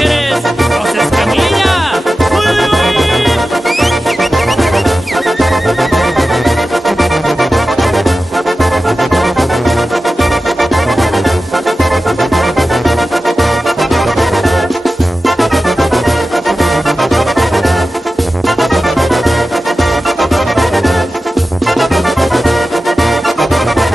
querer.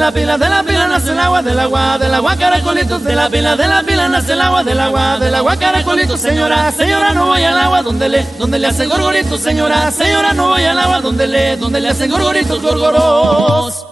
Nace el agua, del agua, del agua, caracolitos, de la pila, de la pila nace el agua, del agua, del agua, caracolitos, señora, señora, no vaya al agua, donde le, donde le hace gorgoritos, señora, señora, no vaya al agua, donde le, donde le hace gorgoritos, gorgoros.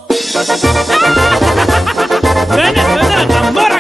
Suena la tambora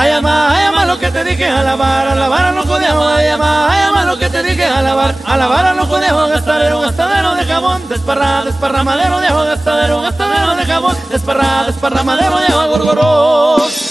Ay, ama, ay, ama lo que te dije, a lavar, a los conejos, ay, ama, ay, ama lo que te dije, a lavar, a los conejos, gastadero, gastadero de jabón, desparra, desparramadero de agua, gastadero, gastadero de jabón, desparra, desparramadero de agua, gorgoros.